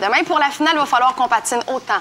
Demain, pour la finale, il va falloir qu'on patine autant.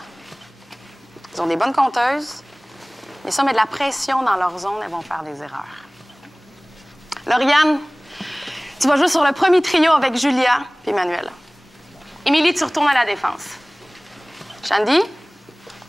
Ils ont des bonnes compteuses, mais on met de la pression dans leur zone, elles vont faire des erreurs. Lauriane, tu vas jouer sur le premier trio avec Julia puis Emmanuel. Émilie, tu retournes à la défense. Shandy,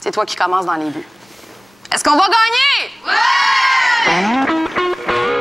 c'est toi qui commences dans les buts. Est-ce qu'on va gagner? Man,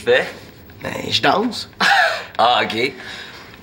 tu fais? Ben, je danse. Ah, OK.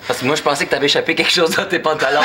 Parce que moi, je pensais que t'avais échappé quelque chose dans tes pantalons.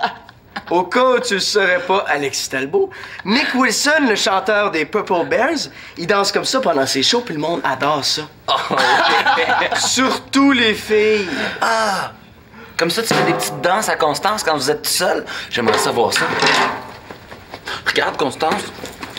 Au cas où tu le saurais pas, Alexis Talbot, Nick Wilson, le chanteur des Purple Bears, il danse comme ça pendant ses shows, puis le monde adore ça. Oh, OK. Surtout les filles. Ah! Comme ça, tu fais des petites danses à Constance quand vous êtes tout seul? J'aimerais savoir ça. Regarde, Constance,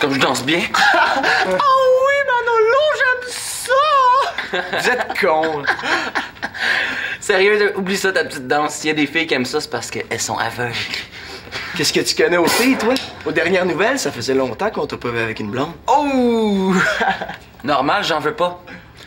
comme je danse bien. Oh oui, Manolo, j'aime ça! Vous êtes con. Sérieux, oublie ça, ta petite danse. S'il y a des filles qui aiment ça, c'est parce qu'elles sont aveugles. Qu'est-ce que tu connais aux filles, toi? Aux dernières nouvelles, ça faisait longtemps qu'on t'a pas vu avec une blonde. Oh! Normal, j'en veux pas.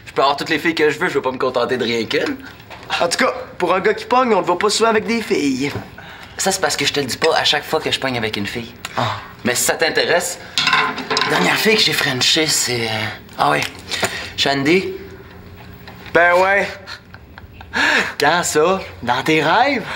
Je peux avoir toutes les filles que je veux, je veux pas me contenter de rien qu'une. En tout cas, pour un gars qui pogne, on le voit pas souvent avec des filles. Ça, c'est parce que je te le dis pas à chaque fois que je pogne avec une fille. Mais si ça t'intéresse, la dernière fille que j'ai frenchée, c'est. euh, Ah oui. Shandy. Ben ouais. Quand ça? Dans tes rêves?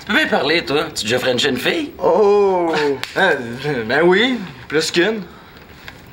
Tu peux bien parler, toi. Tu déjà frenché une fille? oh! Euh, ben oui, plus qu'une.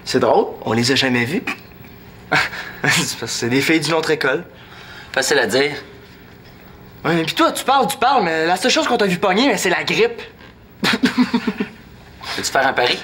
C'est drôle, on les a jamais vues. c'est parce que c'est des filles d'une autre école. Facile à dire. Ouais, mais pis toi, tu parles, tu parles, mais la seule chose qu'on t'a vu pogner, mais c'est la grippe. Veux-tu faire un pari?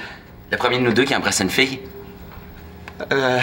Le premier de nous deux qui embrasse une fille? Euh,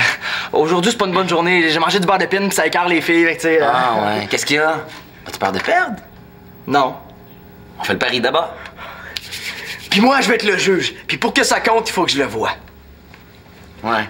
aujourd'hui, c'est pas une bonne journée. J'ai mangé du beurre d'épine, pis ça écarte les filles, tu sais. euh, Ah ouais. Qu'est-ce qu'il y a? As-tu peur de perdre? Non. On fait le pari d'abord. Puis moi, je vais être le juge. Puis pour que ça compte, il faut que je le voie. Ouais.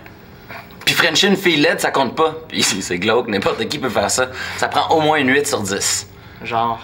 Puis Frencher une fille laide, ça compte pas. Puis c'est glauque, n'importe qui peut faire ça. Ça prend au moins une 8 sur 10. Genre?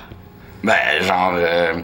Ben, genre, euh,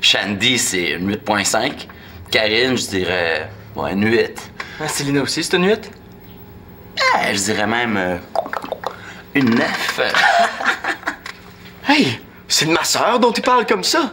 Shandy, c'est une 8.5. Karine, je dirais, ouais, une 8. Ah, Célina aussi, c'est une 8? Ah, je dirais même euh, une 9. Hey! C'est de ma sœur dont tu parles comme ça.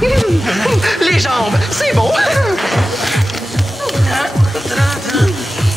Les jambes, c'est bon.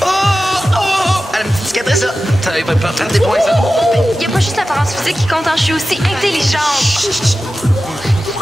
Oh, oh! Elle a une petite cicatrice, pas faire des points, ça? Y a pas juste l'apparence physique qui compte, hein, je suis aussi intelligente.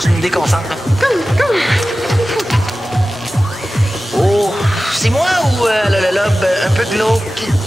Je me déconcentre. Oh, c'est moi ou euh, le, le lobe un peu glauque?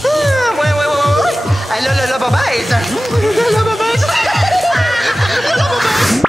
Ah, ouais, ouais, ouais, ouais, ouais. Elle a le lobe obèse. Le lobe obèse. Le lobe obèse.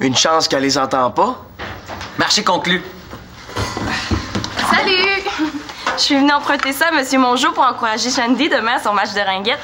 Une chance qu'elle les entend pas. Marché conclu. Salut! Je suis venue emprunter ça à Monsieur Mongeau pour encourager Shandy demain à son match de ringuette.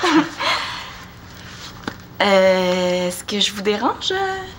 Euh, Est-ce que je vous dérange?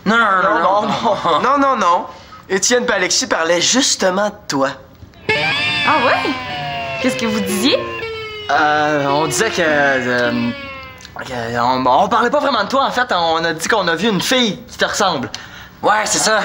Non, non, non, non. non. Non, non, non. Étienne et Alexis parlaient justement de toi. Ah ouais? Qu'est-ce que vous disiez? Euh, on disait que. euh, que on, on parlait pas vraiment de toi, en fait. On a dit qu'on a vu une fille qui te ressemble. Ouais, c'est ça.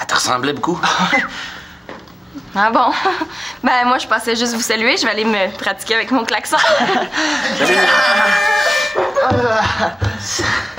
Elle te ressemblait beaucoup. Ah bon? Ben moi je passais juste vous saluer, je vais aller me pratiquer avec mon klaxon.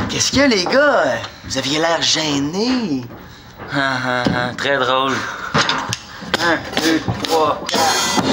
Qu'est-ce qu'il y a, les gars? Vous aviez l'air gênés. Ah, ah, ah, Très drôle. Un, deux, trois, quatre.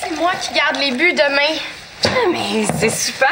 C'est moi qui garde les buts demain. Mais c'est super!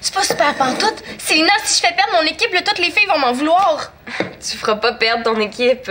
C'est pas super pantoute. Célina, si je fais perdre mon équipe, là, toutes les filles vont m'en vouloir. Tu feras pas perdre ton équipe.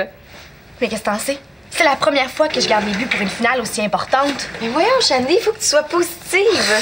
Mais qu'est-ce que t'en sais? C'est la première fois que je garde les buts pour une finale aussi importante. Mais voyons, Shandy, il faut que tu sois positive.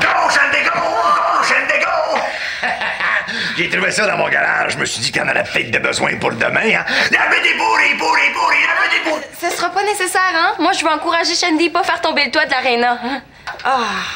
Go, Shandy, go! J'ai trouvé ça dans mon garage. Je me suis dit qu'il y en aurait peut-être de besoin pour demain. Hein? Lavez des bourris, bourris, bourris, lavez des bourris! Ce sera pas nécessaire, hein? Moi, je veux encourager Shandy, pas faire tomber le toit de l'aréna. hein?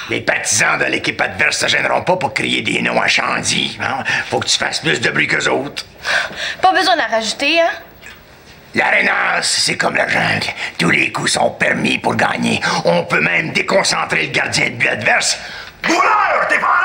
Les partisans de l'équipe adverse se gêneront pas pour crier des noms à Shandy. Hein? Faut que tu fasses plus de bruit qu'eux autres. Pas besoin d'en rajouter, hein? L'aréna, c'est comme la jungle. Tous les coups sont permis pour gagner. On peut même déconcentrer le gardien de but adverse. Gouleur, t'es pas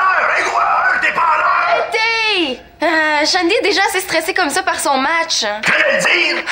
Euh, Shandy est déjà assez stressée comme ça par son match. Qu'allais le dire?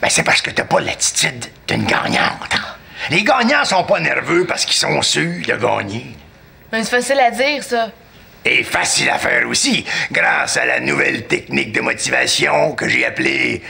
Ben, c'est parce que t'as pas l'attitude d'une gagnante. Les gagnants sont pas nerveux parce qu'ils sont sûrs de gagner. Mais c'est facile à dire, ça. Et facile à faire aussi, grâce à la nouvelle technique de motivation que j'ai appelée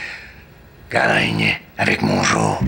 Gagne avec mon jour.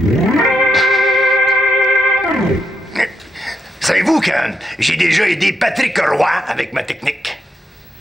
Savez-vous que j'ai déjà aidé Patrick Roy avec ma technique?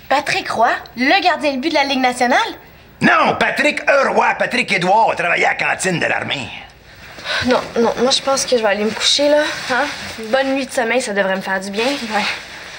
Patrick Roy, le gardien de but de la Ligue nationale? Non, Patrick Roy, Patrick Edouard travaillait à la cantine de l'armée. Non, non, moi je pense que je vais aller me coucher là. Hein? Une bonne nuit de sommeil, ça devrait me faire du bien. Ouais.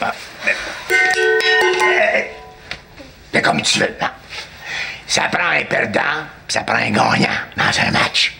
Ah, mais... Euh, mais comme tu veux? Ça prend un perdant, puis ça prend un gagnant dans un match.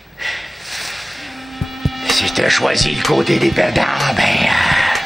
Si tu as choisi le côté des perdants, ben... Euh,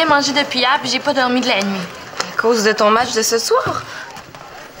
rien mangé depuis hier, puis j'ai pas dormi de la nuit. À cause de ton match de ce soir?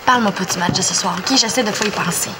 Parle-moi pas du match de ce soir, OK? J'essaie de pas y penser?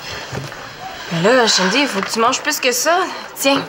Mais là, Shandy, il faut que tu manges plus que ça. Tiens.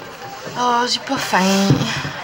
Oh, j'ai pas faim.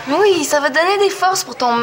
Mais oui, ça va donner des forces pour ton...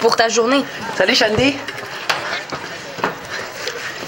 pour ta journée. Salut, Shandy.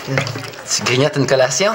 Tu grignotes une collation?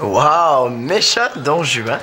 Wow, méchant Don Juan.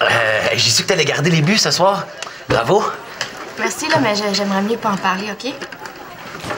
Euh, j'ai su que t'allais garder les buts ce soir. Bravo. Merci, là, mais j'ai- j'aimerais mieux pas en parler, OK?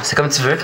C'est comme tu veux.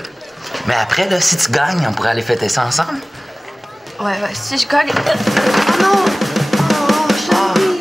Mais après, là, si tu gagnes, on pourrait aller fêter ça ensemble. Ouais, ouais, si je gagne... Oh non! Oh, Shandy!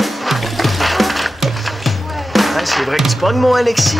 Ouais, c'est vrai que tu pognes, mon Alexis.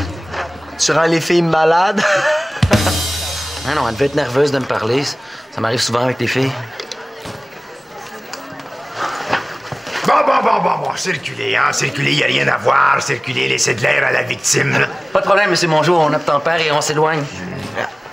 Tu rends les filles malades. Ah non, elle devait être nerveuse de me parler. Ça m'arrive souvent avec les filles. Bon, bon, bon, circulez, hein, circulez, y a rien à voir, circulez, laissez de l'air à la victime. Pas de problème, monsieur Mongeau, on obtempère et on s'éloigne.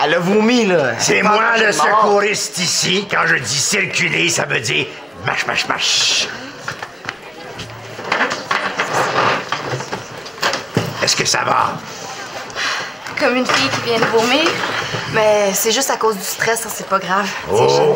Elle a vomi, là. C'est moi le secouriste ici. Quand je dis circuler, ça veut dire mâche, mâche, mâche. Est-ce que ça va? Comme une fille qui vient de vomir. Mais c'est juste à cause du stress, ça, c'est pas grave. Oh.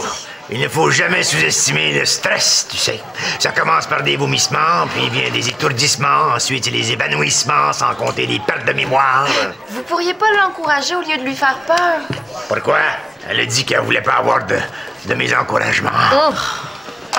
Il ne faut jamais sous-estimer le stress, tu sais. Ça commence par des vomissements, puis vient des étourdissements, ensuite les évanouissements, sans compter les pertes de mémoire. Vous pourriez pas l'encourager au lieu de lui faire peur? Pourquoi? Elle a dit qu'elle voulait pas avoir de, de mes encouragements. Oh.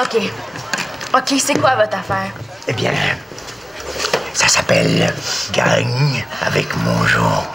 OK. OK, c'est quoi votre affaire? Eh bien, ça s'appelle Gagne avec mon jour.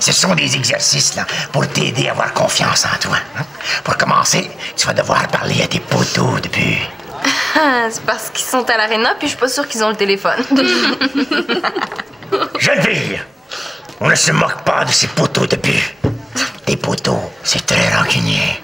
Ce sont des exercices là, pour t'aider à avoir confiance en toi. hein. Pour commencer, tu vas devoir parler à tes poteaux de but. Ah, c'est parce qu'ils sont à l'aréna, puis je suis pas sûre qu'ils ont le téléphone. Jeune fille, on ne se moque pas de ces poteaux de but. Tes poteaux, c'est très rancunier.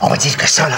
On va dire que ça, là,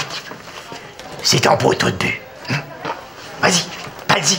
c'est ton poteau de but. Vas-y, vas-y.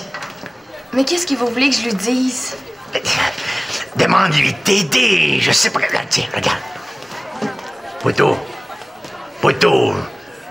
Mais qu'est-ce que vous voulez que je lui dise? Demande-lui de t'aider. Je sais pas. Regarde, tiens, regarde. Poteau. Poteau.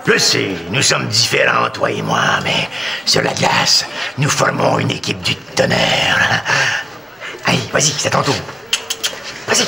Je sais, nous sommes différents, toi et moi, mais sur la glace, nous formons une équipe du tonnerre. Allez, vas-y, c'est ton tour. Vas-y.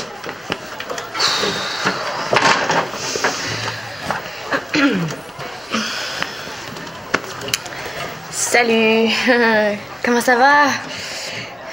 Salut. Comment ça va?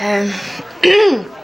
Euh,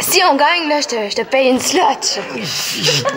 si on gagne, là, je te, je te paye une slot.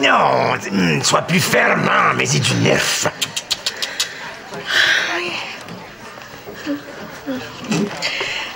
Non, hum, sois plus fermant, mais c'est du nerf.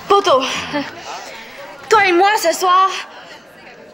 Poto, toi et moi, ce soir,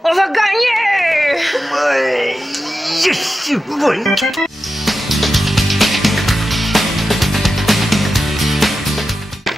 on va gagner! Ouais. Yes, oui.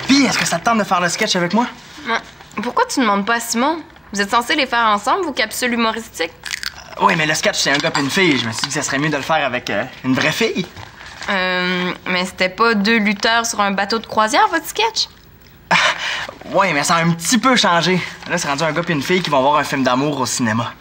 Puis, est-ce que ça te tente de faire le sketch avec moi? Pourquoi tu ne demandes pas à Simon? Vous êtes censés les faire ensemble, vos capsules humoristiques? Oui, mais le sketch, c'est un gars et une fille. Je me suis dit que ça serait mieux de le faire avec euh, une vraie fille. Euh, mais c'était pas deux lutteurs sur un bateau de croisière, votre sketch? Oui, mais ça a un petit peu changé. Là, c'est rendu un gars et une fille qui vont voir un film d'amour au cinéma.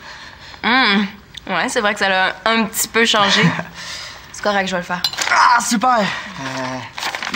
Hum, ouais, c'est vrai que ça a un petit peu changé. C'est correct, je vais le faire. Ah, super! Euh,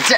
tiens.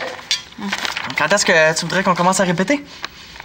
Quand est-ce que tu voudrais qu'on commence à répéter?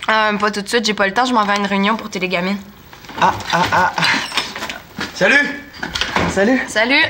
Euh, pas tout de suite, j'ai pas le temps, je m'en vais à une réunion pour télégamine. Ah, ah, ah. Salut! Salut! Salut!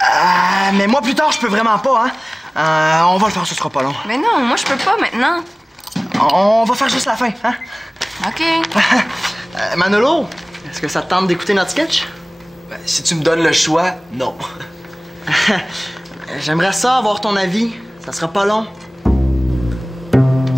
Ah, mais moi, plus tard, je peux vraiment pas, hein? Euh, on va le faire, ce sera pas long. Mais non, moi je peux pas maintenant. On va faire juste la fin, hein? OK. Euh, Manolo, est-ce que ça te tente d'écouter notre sketch? Ben, Si tu me donnes le choix, non. J'aimerais ça avoir ton avis. Ça sera pas long.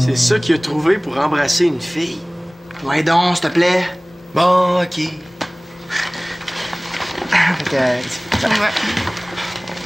C'est ça qu'il a trouvé pour embrasser une fille. Ouais donc, s'il te plaît. Bon, ok. Que- Ouais.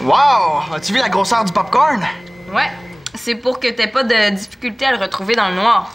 Wow! As-tu vu la grosseur du popcorn? Ouais. C'est pour que t'aies pas de difficulté à le retrouver dans le noir.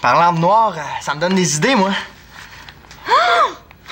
Parlant de noir, euh, ça me donne des idées, moi.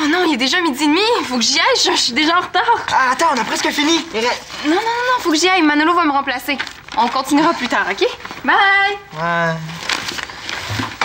Oh non, il est déjà midi et demi. Faut que j'y aille, je, je suis déjà en retard. Ah, attends, on a presque fini. Non, non, non, non, faut que j'y aille. Manolo va me remplacer. On continuera plus tard, OK? Bye! Ouais.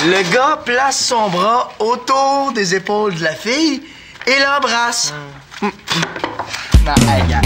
Le gars place son bras autour des épaules de la fille et l'embrasse. Non, hey, gars.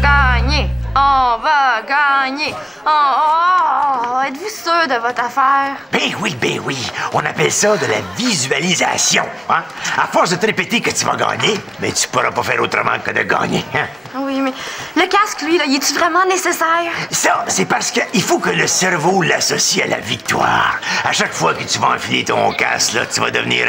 Gagner! On va gagner! Oh, oh, oh, êtes-vous sûr de votre affaire? Ben oui, ben oui. On appelle ça de la visualisation. Hein? À force de te répéter que tu vas gagner, mais tu pourras pas faire autrement que de gagner. Hein? Oui, mais le casque, lui, là, il est-tu vraiment nécessaire? Ça, c'est parce qu'il faut que le cerveau l'associe à la victoire. À chaque fois que tu vas enfiler ton casque, là, tu vas devenir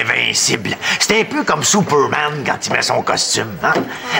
invincible. C'est un peu comme Superman quand il met son costume. Hein?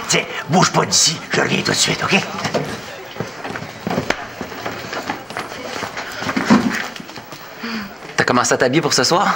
Tiens, bouge pas d'ici, je reviens tout de suite, OK? T'as commencé à t'habiller pour ce soir?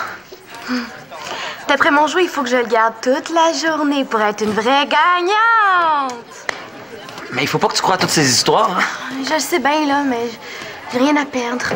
D'après mon jouet, il faut que je le garde toute la journée pour être une vraie gagnante! Mais il faut pas que tu crois à toutes ces histoires. hein. Je le sais bien, là, mais j'ai rien à perdre.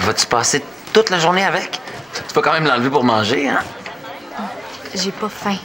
Vas-tu passer toute la journée avec? Tu vas quand même l'enlever pour manger, hein? J'ai pas faim.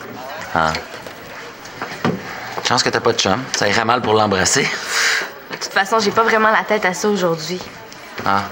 Ah. Chance que t'as pas de chum. Ça irait mal pour l'embrasser. De toute façon, j'ai pas vraiment la tête à ça aujourd'hui. Ah.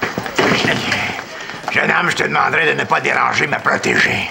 Jeune homme, je te demanderai de ne pas déranger ma protégée.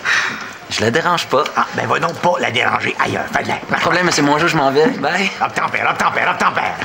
Je la dérange pas. Ah, ben va donc pas la déranger ailleurs. Pas de problème, c'est moi, je m'en vais. Bye. Obtempère, obtempère, obtempère.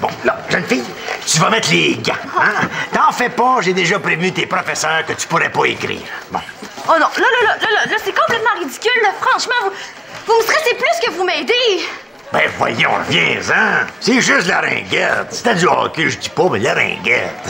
Bon, là, jeune fille, tu vas mettre les gants. Hein? T'en fais pas, j'ai déjà prévenu tes professeurs que tu pourrais pas écrire. Bon. Oh non, là, là, là, là, là, là, c'est complètement ridicule, là. Franchement, vous, vous me stressez plus que vous m'aidez. Ben voyons, viens-en. C'est juste la ringuette. C'était du hockey, je dis pas, mais la ringuette.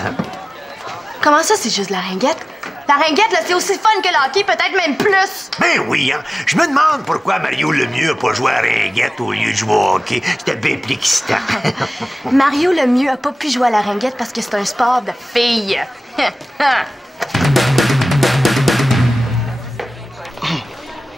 Comment ça, c'est juste la ringuette? La ringuette, là, c'est aussi fun que le hockey, peut-être même plus. Ben oui, hein. Je me demande pourquoi Mario Lemieux a pas joué à la ringuette au lieu de jouer au hockey. C'était bien plus excitant. Mario le mieux a pas pu jouer à la ringuette parce que c'est un sport de filles.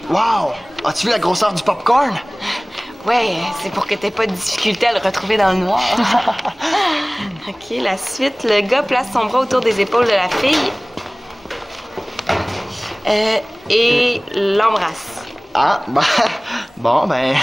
Wow! As-tu vu la grosseur du popcorn? Ouais, c'est pour que t'aies pas de difficulté à le retrouver dans le noir. OK, la suite, le gars place son bras autour des épaules de la fille. Euh, et l'embrasse. Ah, bah, bon, ben.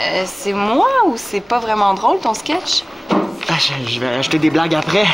Euh, c'est moi ou c'est pas vraiment drôle ton sketch? Je, je vais acheter des blagues après.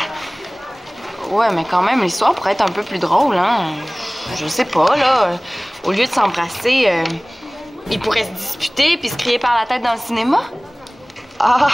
Ouais, mais quand même, l'histoire pourrait être un peu plus drôle, hein? Je sais pas, là. Au lieu de s'embrasser, euh, ils pourraient se disputer puis se crier par la tête dans le cinéma? Ah,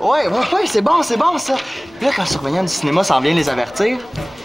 ouais, ouais, ouais, c'est bon, c'est bon, ça. Puis là, quand le surveillant du cinéma s'en vient les avertir,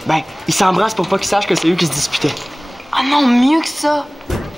ben, ils s'embrassent pour pas qu'ils sachent que c'est eux qui se disputaient. Ah non, mieux que ça!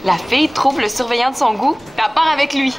La fille trouve le surveillant de son goût, puis elle part avec lui.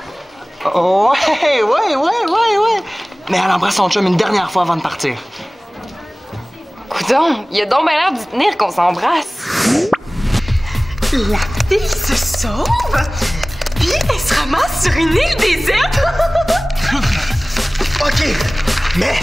Oh, ouais, ouais, ouais, ouais, ouais. Mais elle embrasse son chum une dernière fois avant de partir. Coudon, il a donc bien l'air d'y tenir qu'on s'embrasse. La fille se sauve, puis elle se ramasse sur une île déserte. OK, mais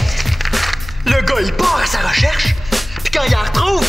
le gars, il part à sa recherche, puis quand il la retrouve,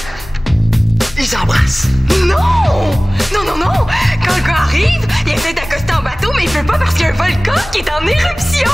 ils s'embrassent. non! Non, non, non! Quand le gars arrive, il essaie d'accoster en bateau, mais il peut pas parce qu'il y a un volcan qui est en éruption.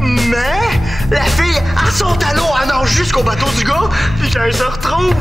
Mais la fille, elle saute à l'eau, elle nage jusqu'au bateau du gars, puis quand ils se retrouvent,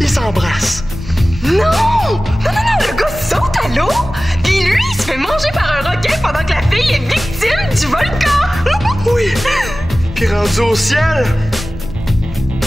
ils s'embrassent. non! Non, non, non, le gars saute à l'eau, puis lui, il se fait manger par un requin pendant que la fille est victime du volcan. Oui. Puis rendu au ciel,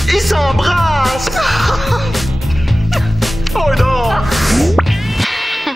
ils s'embrassent. oh non!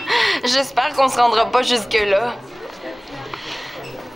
J'espère qu'on se rendra pas jusque-là.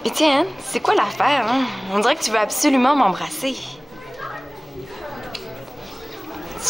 Étienne, c'est quoi l'affaire, hein? On dirait que tu veux absolument m'embrasser.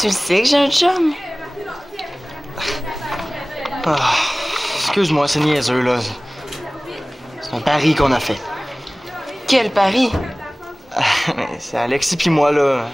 Tu le sais que j'ai un chum? Ah, excuse-moi, c'est niaiseux, là. C'est un pari qu'on a fait. Quel pari? c'est Alexis puis moi, là.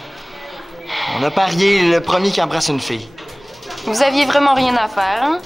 On a parié le premier qui embrasse une fille. Vous aviez vraiment rien à faire, hein?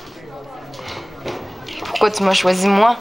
Pourquoi tu m'as choisi moi?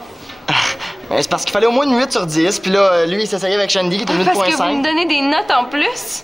C'est parce qu'il fallait au moins une 8 sur 10, puis là, euh, lui, il s'essayait avec Shandy, qui était une Parce que vous me 8.5. donnez des notes en plus?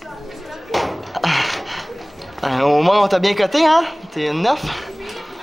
Ben, au moins, on t'a bien coté, hein? T'es une 9.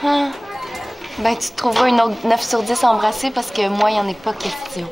Ah. Ben, tu te trouveras une autre 9 sur 10 à embrasser parce que moi, il en est pas question.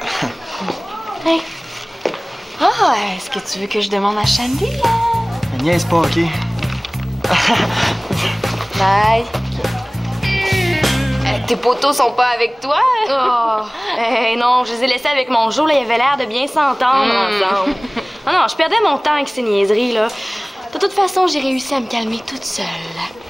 hey. Ah, est-ce que tu veux que je demande à Shandy, là? Niaise pas, OK? Bye. Euh, tes potos sont pas avec toi? Oh, eh non, je les ai laissés avec mon jour, là, ils avaient l'air de bien s'entendre ensemble. Non, non, je perdais mon temps avec ces niaiseries, là. De toute façon, j'ai réussi à me calmer toute seule.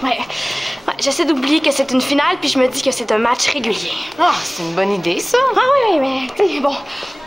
Ouais, ouais j'essaie d'oublier que c'est une finale, puis je me dis que c'est un match régulier. Ah, c'est une bonne idée, ça. Ah oui, oui, mais bon,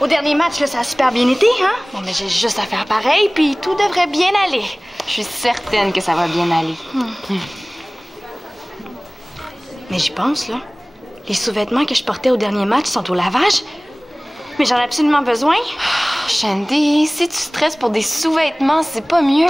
au dernier match, là, ça a super bien été, hein? Bon, mais j'ai juste à faire pareil, puis tout devrait bien aller. Je suis certaine que ça va bien aller. Mais j'y pense, là. Les sous-vêtements que je portais au dernier match sont au lavage. Mais j'en ai absolument besoin. Shandy, si tu stresses pour des sous-vêtements, c'est pas mieux.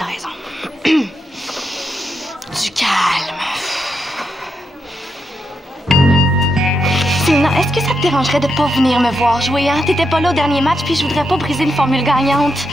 T'as raison. du calme. Sinon, est-ce que ça te dérangerait de pas venir me voir jouer, hein? T'étais pas là au dernier match, puis je voudrais pas briser une formule gagnante.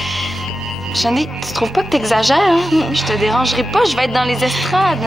Shandy, tu trouves pas que t'exagères, hein? Je te dérangerai pas, je vais être dans les estrades.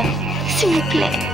S'il vous plaît.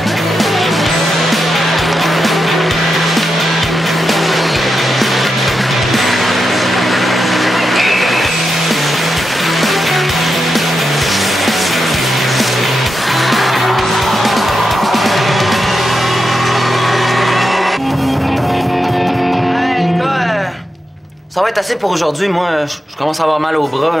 Être assez pour aujourd'hui. Moi, je commence à avoir mal au bras.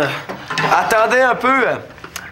Attendez un peu.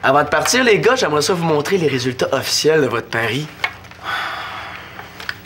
Avant de partir, les gars, j'aimerais ça vous montrer les résultats officiels de votre pari.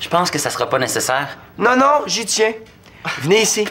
Je pense que ça sera pas nécessaire. Non, non, j'y tiens. Venez ici.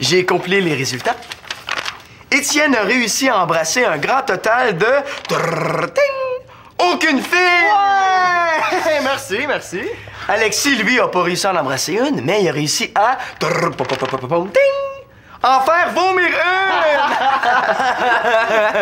J'ai compilé les résultats. Étienne a réussi à embrasser un grand total de... Aucune fille! Ouais! merci, merci. Alexis, lui, a pas réussi à en embrasser une, mais il a réussi à... En faire vomir une!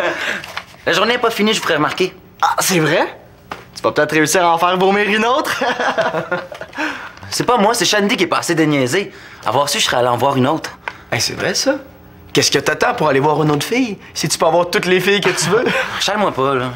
La journée n'est pas finie, je vous ferai remarquer. Ah, c'est vrai? Tu vas peut-être réussir à en faire vomir une autre? C'est pas moi, c'est Shandy qui est passé de niaiser. Avoir su, je serais allé en voir une autre. Hey, c'est vrai, ça? Qu'est-ce que t'attends pour aller voir une autre fille? Si tu peux avoir toutes les filles que tu veux. Chale-moi pas, là.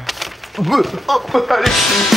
Oh, Alexis,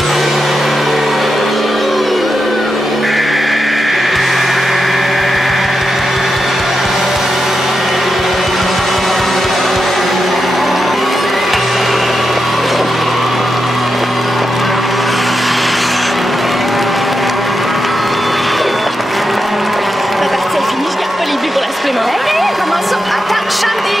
buts pour la supplémentaire. Hé, comment ça? Attends, Shandy!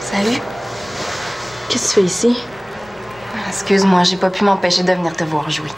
Salut. Qu'est-ce que tu fais ici? Excuse-moi, j'ai pas pu m'empêcher de venir te voir jouer.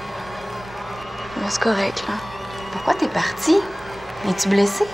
Bon, c'est correct, là. Pourquoi t'es partie? Es-tu blessée?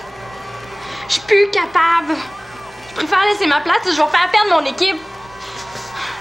Je suis plus capable. Je préfère laisser ma place, je vais faire perdre mon équipe.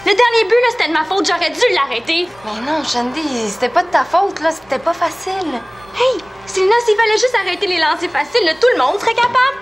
Le dernier but, là, c'était de ma faute, j'aurais dû l'arrêter. Mais non, Shandy, c'était pas de ta faute, là. C'était pas facile. Hey, Selena, s'il fallait juste arrêter les lancers faciles, là, tout le monde serait capable.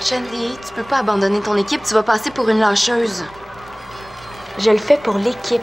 Shandy, tu peux pas abandonner ton équipe, tu vas passer pour une lâcheuse. Je le fais pour l'équipe.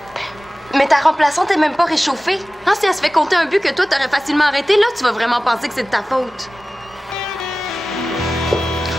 Mais ta remplaçante est même pas réchauffée. Hein, si elle se fait compter un but que toi t'aurais facilement arrêté, là, tu vas vraiment penser que c'est de ta faute.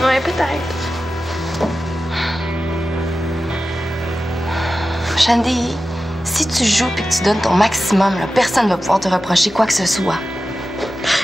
Ouais, peut-être. Shandy, si tu joues puis que tu donnes ton maximum, là, personne va pouvoir te reprocher quoi que ce soit.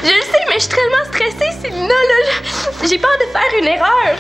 Je le sais, mais je suis tellement stressée, Célina, là. J'ai peur de faire une erreur.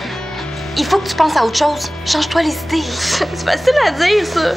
Il faut que tu penses à autre chose. Change-toi les idées. C'est facile à dire, ça.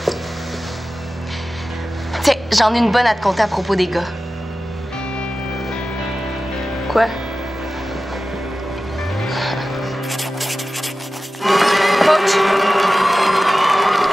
Tiens, j'en ai une bonne à te conter à propos des gars. Quoi? Coach,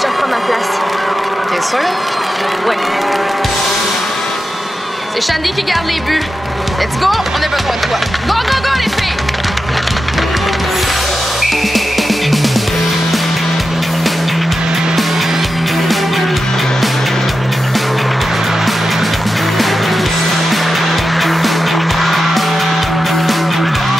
je reprends ma place. T'es sûr? Ouais. C'est Shandy qui garde les buts. Let's go, on a besoin de toi. Go, go, go, les filles!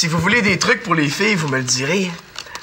Si vous voulez des trucs pour les filles, vous me le direz.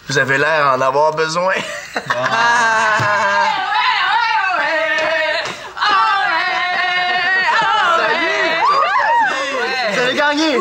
Vous avez l'air en avoir besoin. Vous avez gagné!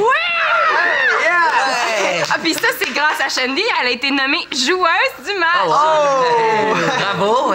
Ah, puis ça, c'est grâce à Shandy. Elle a été nommée joueuse du match. Oh! Bravo!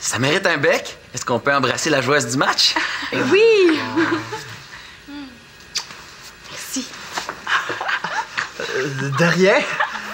Ça mérite un bec. Est-ce qu'on peut embrasser la joueuse du match? Oui! De rien.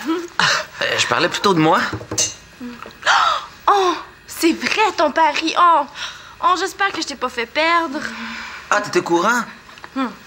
Euh, je parlais plutôt de moi. Oh, c'est vrai, ton pari. Oh, oh j'espère que je t'ai pas fait perdre. Ah, t'étais au courant?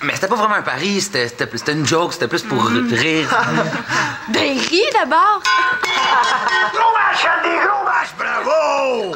Mais c'était pas vraiment un pari, c'était c'était plus- c'était une joke, c'était plus pour rire. Ben, ris d'abord. Gros match, Andy, gros match, bravo!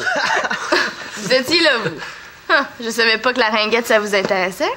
Vous étiez là, vous. Je savais pas que la ringuette, ça vous intéressait.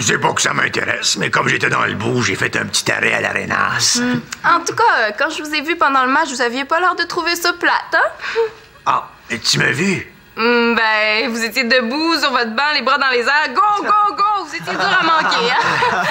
C'est pas que ça m'intéresse, mais comme j'étais dans le bout, j'ai fait un petit arrêt à l'arénas. En tout cas, euh, quand je vous ai vu pendant le match, vous aviez pas l'air de trouver ça plate, hein? Ah, et tu m'as vu? Hum, ben, vous étiez debout sur votre banc, les bras dans les airs. Go, go, go! Vous étiez dur à manquer, hein?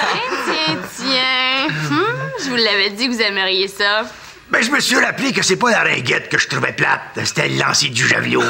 Tiens, tiens. Hum, je vous l'avais dit que vous aimeriez ça. Ben, je me suis rappelé que c'est pas la ringuette que je trouvais plate, c'était le lancer du javelot.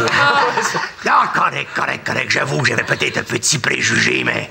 non, correct, correct, correct. J'avoue que j'avais peut-être un petit préjugé, mais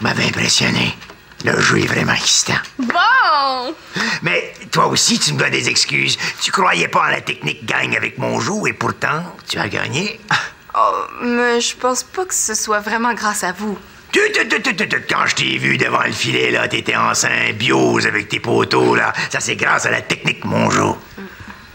m'avait impressionné. Le jeu est vraiment excitant. Bon! Mais toi aussi, tu me dois des excuses. Tu croyais pas en la technique gagne avec mon jeu et pourtant, tu as gagné. Oh, mais je pense pas que ce soit vraiment grâce à vous. Tu, tu, tu, tu, tu, tu, Quand je t'ai vu devant le filet, là, t'étais en symbiose avec tes poteaux, là. Ça, c'est grâce à la technique Mongeau.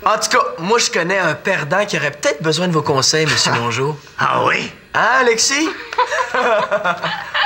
En tout cas, moi, je connais un perdant qui aurait peut-être besoin de vos conseils, Monsieur Mongeau. Ah oui? Hein, Alexis?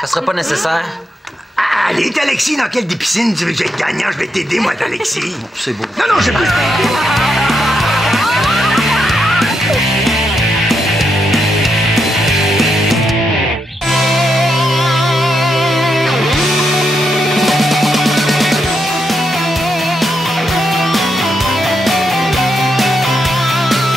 Ça sera pas nécessaire. Allez, Alexis, dans quelle des piscines tu veux que j'aille gagnant? Je vais t'aider, moi, Alexis. C'est beau. Non, non, je peux.